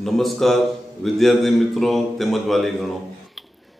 નમસ્કાર, વિદ્યાર્થી મિત્રો, તેમજ વાલીગણો.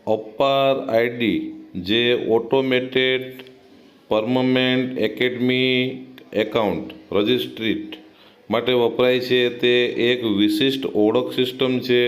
અપાર આઈડી જે automated permanent academy account registry માટે વપરાય છે, તે એક વિશિષ્ટ ઓળખ સિસ્ટમ છે,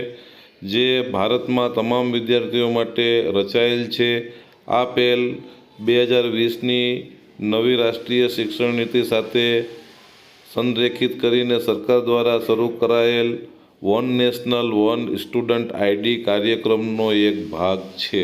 જે ભારતમાં તમામ વિદ્યાર્થીઓ માટે રચાયેલ છે. આ પહેલ બે હજાર વીસની નવી રાષ્ટ્રીય શિક્ષણ નીતિ સાથે સંરેખિત કરીને સરકાર દ્વારા શરૂ કરાયેલ one nation one student ID કાર્યક્રમનો એક ભાગ છે.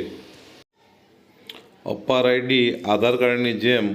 અપાર આઈડી આધાર કાર્ડની જેમ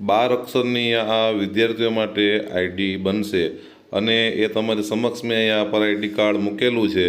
બાર અક્ષરની આ વિદ્યાર્થીઓ માટે આઈડી બનશે અને એ તમારી સમક્ષ મેં અહીંયા અપાર આઈડી કાર્ડ મૂકેલું છે.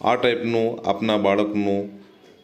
આ ટાઈપનું આપના બાળકનું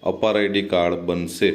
અપાર આઈડી કાર્ડ બનશે.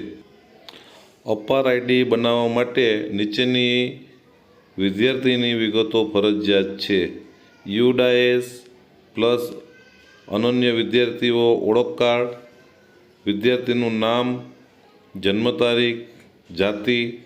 અપાર આઈડી બનાવવા માટે નીચેની વિદ્યાર્થીની વિગતો ફરજિયાત છે. યુડાએસ પ્લસ અનન્ય વિદ્યાર્થીઓ ઓળખ કાર્ડ, વિદ્યાર્થીનું નામ, જન્મ તારીખ, જાતિ,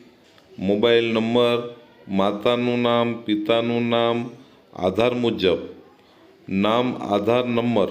મોબાઈલ નંબર, માતાનું નામ, પિતાનું નામ, આધાર મુજબ. નામ, આધાર નંબર.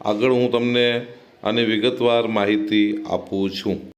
આગળ હું તમને આની વિગતવાર માહિતી આપું છું.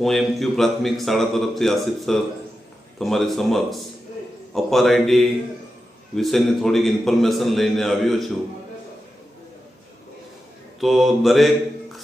હું એમક્યુ પ્રાથમિક શાળા તરફથી આસિફ સર તમારી સમક્ષ અપાર આઈડી વિશેની થોડીક ઇન્ફોર્મેશન લઈને આવ્યો છું. તો દરેક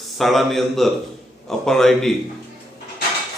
શાળાની અંદર અપાર આઈડી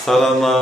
શાળાના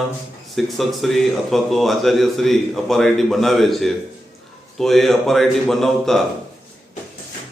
શિક્ષકશ્રી અથવા તો આચાર્યશ્રી અપાર આઈડી બનાવે છે. તો એ અપાર આઈડી બનાવતા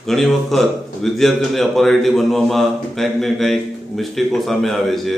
ઘણી વખત વિદ્યાર્થીઓને અપાર આઈડી બનવામાં કંઈક ને કંઈક મિસ્ટેકો સામે આવે છે.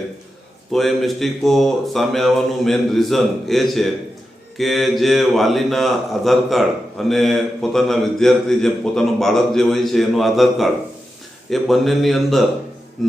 તો એ મિસ્ટેકો સામે આવવાનું મેઇન રીઝન એ છે કે જે વાલીના આધાર કાર્ડ અને પોતાના વિદ્યાર્થી, જે પોતાનું બાળક જે હોય છે એનું આધાર કાર્ડ એ બંનેની અંદર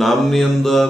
નામની અંદર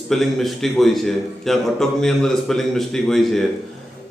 સ્પેલિંગ મિસ્ટેક હોય છે, ક્યાંક અટકની અંદર સ્પેલિંગ મિસ્ટેક હોય છે.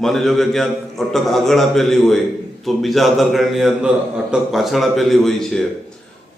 માની લો કે ક્યાંક અટક આગળ આપેલી હોય, તો બીજા આધાર કાર્ડની અંદર અટક પાછળ આપેલી હોય છે.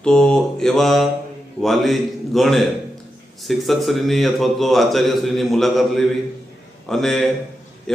તો એવા વાલી ગણે શિક્ષકશ્રીની અથવા તો આચાર્યશ્રીની મુલાકાત લેવી અને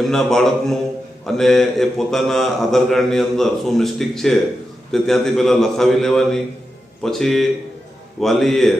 એમના બાળકનું અને એ પોતાના આધાર કાર્ડની અંદર શું મિસ્ટેક છે તે ત્યાંથી પહેલાં લખાવી લેવાની. પછી વાલીએ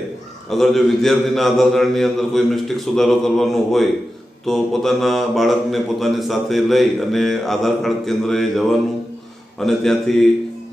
અગર જો વિદ્યાર્થીના આધાર કાર્ડની અંદર કોઈ મિસ્ટેક સુધારો કરવાનો હોય, તો પોતાના બાળકને પોતાની સાથે લઈ અને આધાર કાર્ડ કેન્દ્રએ જવાનું અને ત્યાંથી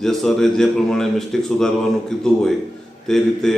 જે સરે જે પ્રમાણે મિસ્ટેક સુધારવાનું કીધું હોય, તે રીતે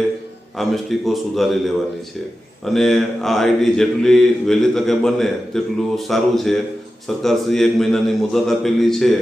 આ મિસ્ટેકો સુધારી લેવાની છે. અને આ આઈડી જેટલી વહેલી તકે બને, તેટલું સારું છે. સરકારશ્રીએ એક મહિનાની મુદત આપેલી છે,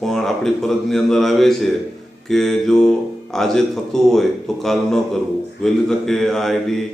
પણ આપણી ફરજની અંદર આવે છે કે જો આજે થતું હોય તો કાલ ન કરવું. વહેલી તકે આ આઈડી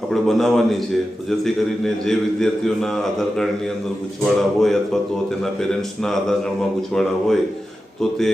આપણે બનાવવાની છે. તો જેથી કરીને જે વિદ્યાર્થીઓના આધાર કાર્ડની અંદર ગૂંચવાડા હોય અથવા તો તેના પેરેન્ટ્સના આધાર કાર્ડમાં ગૂંચવાડા હોય, તો તે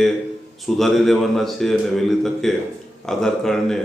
સુધારી લેવાના છે અને વહેલી તકે આધાર કાર્ડને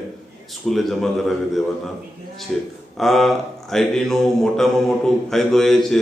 સ્કૂલે જમા કરાવી દેવાના છે. આ આઈડીનો મોટામાં મોટો ફાયદો એ છે.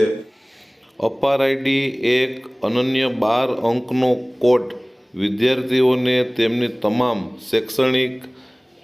અપાર આઈડી એક અનન્ય બાર અંકનો કોડ વિદ્યાર્થીઓને તેમની તમામ શૈક્ષણિક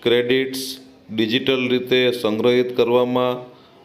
ક્રેડિટ્સ ડિજિટલ રીતે સંગ્રહિત કરવામાં,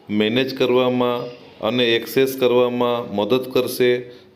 મેનેજ કરવામાં અને એક્સેસ કરવામાં મદદ કરશે,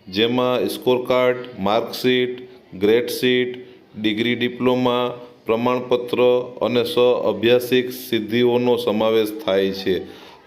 જેમાં score card marksheet grade sheet degree diploma, પ્રમાણપત્ર અને સ અભ્યાસિક સિદ્ધિઓનો સમાવેશ થાય છે.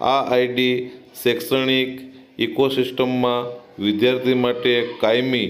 આ આઈડી શૈક્ષણિક ઇકોસિસ્ટમમાં વિદ્યાર્થી માટે કાયમી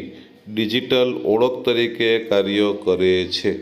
ડિજિટલ ઓળખ તરીકે કાર્ય કરે છે.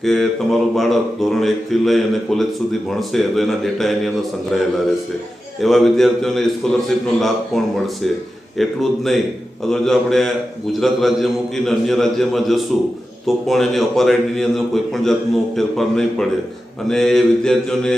કે તમારું બાળક ધોરણ એકથી લઈ અને કોલેજ સુધી ભણશે તો એના ડેટા એની અંદર સંગ્રહાયેલા રહેશે. એવા વિદ્યાર્થીઓને સ્કોલરશિપનો લાભ પણ મળશે. એટલું જ નહીં, અગર જો આપણે ગુજરાત રાજ્ય મૂકીને અન્ય રાજ્યમાં જશું, તો પણ એની અપાર આઈડીની અંદર કોઈ પણ જાતનો ફેરફાર નહીં પડે. અને એ વિદ્યાર્થીઓને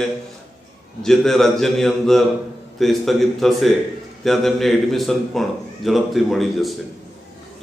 જે તે રાજ્યની અંદર તે સ્થગિત થશે, ત્યાં તેમને એડમિશન પણ ઝડપથી મળી જશે.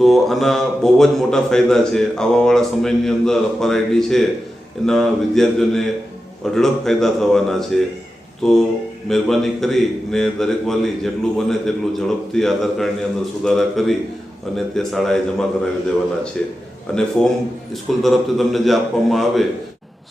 તો આના બહુ જ મોટા ફાયદા છે. આવાવાળા સમયની અંદર અપાર આઈડી છે. એના વિદ્યાર્થીઓને અઢળક ફાયદા થવાના છે. તો મહેરબાની કરીને દરેક વાલી જેટલું બને તેટલું ઝડપથી આધાર કાર્ડની અંદર સુધારા કરી અને તે શાળાએ જમા કરાવી દેવાના છે. અને ફોર્મ સ્કૂલ તરફથી તમને જે આપવામાં આવે,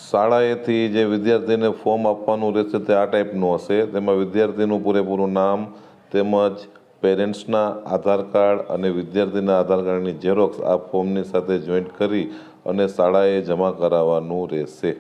શાળાએથી જે વિદ્યાર્થીને ફોર્મ આપવાનું રહેશે તે આ ટાઈપનું હશે. તેમાં વિદ્યાર્થીનું પૂરેપૂરું નામ તેમજ પેરેન્ટ્સના આધાર કાર્ડ અને વિદ્યાર્થીના આધાર કાર્ડની ઝેરોક્સ આ ફોર્મની સાથે જોઈન્ટ કરી અને શાળાએ જમા કરાવવાનું રહેશે.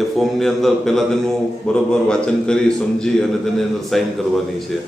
એ ફોર્મની અંદર પહેલાં તેનું બરોબર વાંચન કરી, સમજી અને તેની અંદર સાઇન કરવાની છે.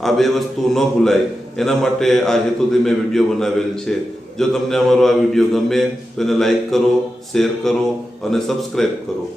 આ બે વસ્તુ ન ભૂલાય. એના માટે આ હેતુથી મેં વીડિયો બનાવેલ છે. જો તમને અમારો આ વીડિયો ગમે તો એને લાઈક કરો, શેર કરો અને સબસ્ક્રાઈબ કરો.